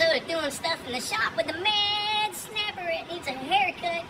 of doing stuff in the shop with the mad snapper. It needs a haircut.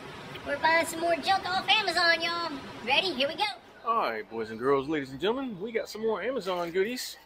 We're buying some more junk off Amazon, y'all. Ready? Here we go. All right, boys and girls, ladies and gentlemen, we got some more Amazon goodies.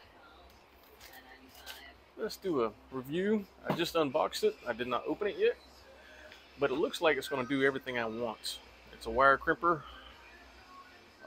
Let's do a review. I just unboxed it. I did not open it yet, but it looks like it's going to do everything I want. It's a wire crimper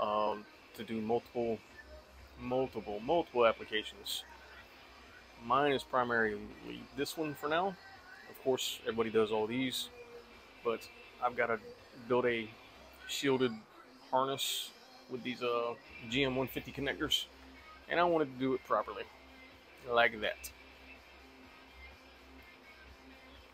um, to do multiple, multiple, multiple applications. Mine is primarily this one for now. Of course, everybody does all these, but I've got to build a shielded harness with these uh, GM150 connectors, and I wanted to do it properly, like that.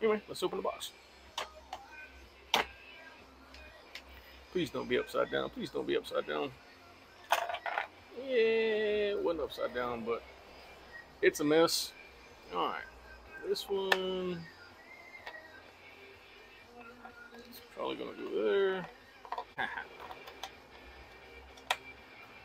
Anyway, let's open the box. Please don't be upside down. Please don't be upside down. Yeah, it wasn't upside down, but it's a mess. Alright, this one is probably going to go there.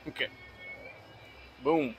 okay. Boom.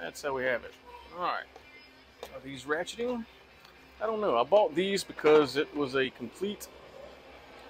That's how we have it. Alright. Are these ratcheting? I don't know. I bought these because it was a complete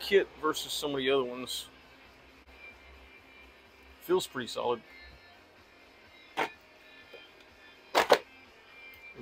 kit versus some of the other ones. Feels pretty solid.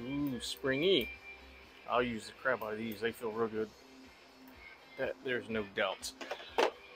Ooh, springy. I'll use the crap out of these. They feel real good. That There's no doubt.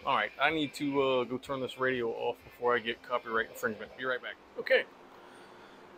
Alright, I need to uh, go turn this radio off before I get copyright infringement. Be right back. Okay.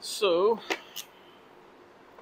So,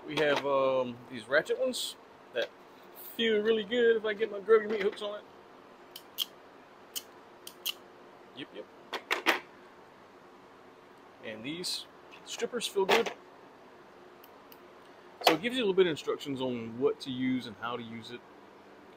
we have um, these ratchet ones that feel really good if I get my grubby meat hooks on it. Yep, yep. And these strippers feel good. So it gives you a little bit of instructions on what to use and how to use it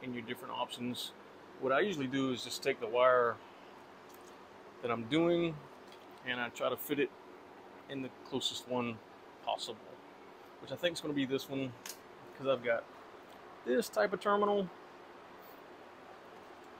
and your different options. What I usually do is just take the wire that I'm doing and I try to fit it in the closest one possible which I think is going to be this one because I've got this type of terminal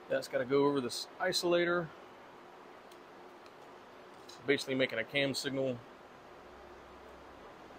that's got to go over this isolator basically making a cam signal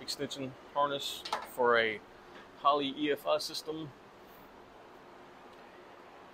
extension harness for a Holley EFI system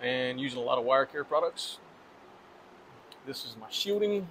and using a lot of wire care products this is my shielding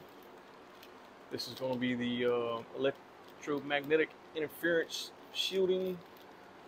this is going to be the uh, electromagnetic interference shielding,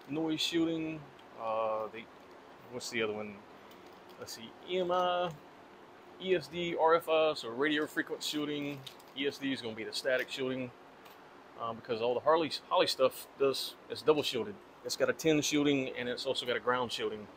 noise shielding, uh, the, what's the other one? Let's see, EMI, ESD, RFI, so radio frequency shielding. ESD is going to be the static shielding um, because all the Harley, Holley stuff does, it's double shielded. It's got a tin shielding and it's also got a ground shielding.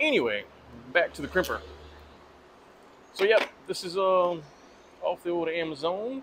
Anyway, back to the crimper. So yep, this is um, off the old Amazon.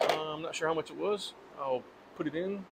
Uh, I'm not sure how much it was. I'll put it in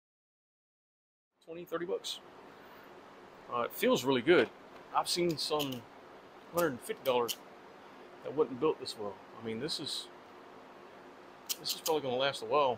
20, 30 bucks. Uh, it feels really good. I've seen some $150 that wasn't built this well. I mean, this is this is probably going to last a while.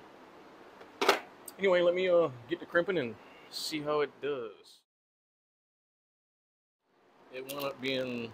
Anyway, let me uh, get to crimping and see how it does. It wound up being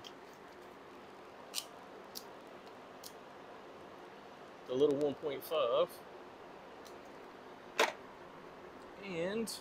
the little 1.5 and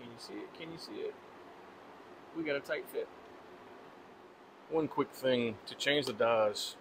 Can you see it? Can you see it? We got a tight fit. One quick thing, to change the dies,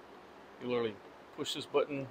you literally push this button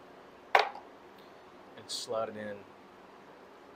and slide it in.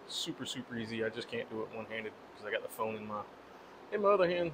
Super, super easy. I just can't do it one-handed because I got the phone in my in my other hand.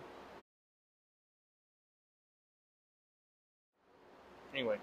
Anyway,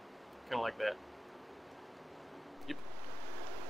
kind of like that. Yep.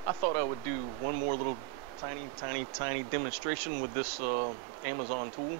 I thought I would do one more little tiny, tiny, tiny demonstration with this uh, Amazon tool.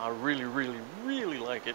I really, really, really like it.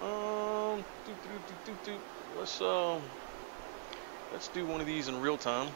Um, let's uh, let's do one of these in real time.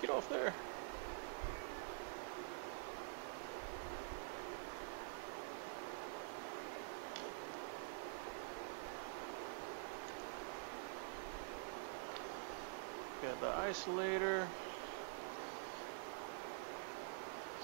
Get off there. Got the isolator.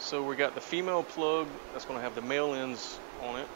So we got the female plug that's going to have the male ends on it.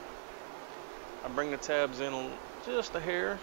I bring the tabs in on just a hair.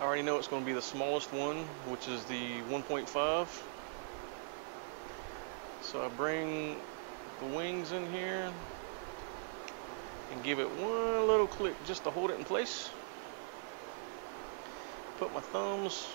I already know it's going to be the smallest one, which is the 1.5. So I bring the wings in here and give it one little click just to hold it in place. Put my thumbs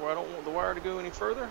where I don't want the wire to go any further.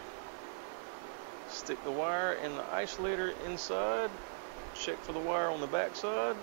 Stick the wire in the isolator inside. Check for the wire on the back side.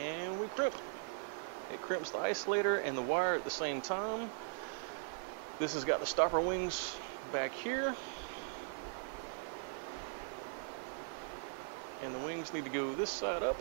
And we crimp. It crimps the isolator and the wire at the same time. This has got the stopper wings back here. And the wings need to go this side up.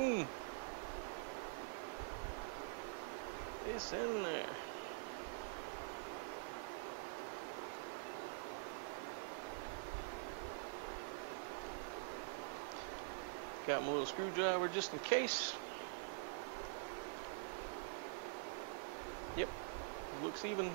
Boom. It's in there. Got my little screwdriver just in case. Yep, looks even,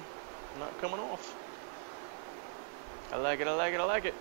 not coming off. I like it, I like it, I like it.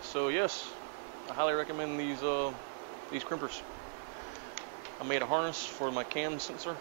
So yes, I highly recommend these uh, these crimpers. I made a harness for my cam sensor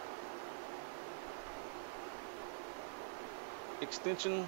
extension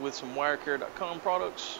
with some wirecare.com products.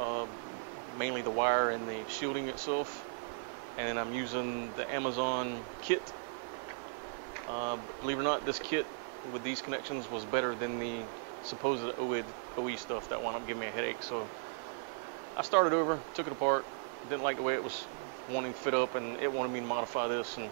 Uh, mainly the wire and the shielding itself. And then I'm using the Amazon kit. Uh, believe it or not, this kit with these connections was better than the supposed OE, OE stuff that wound up giving me a headache. So I started over, took it apart, didn't like the way it was wanting fit up, and it wanted me to modify this. And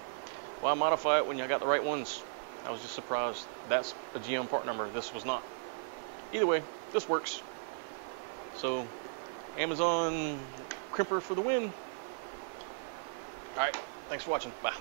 why modify it when I got the right ones? I was just surprised. That's a GM part number. This was not. Either way, this works. So Amazon crimper for the win. All right, thanks for watching. Bye.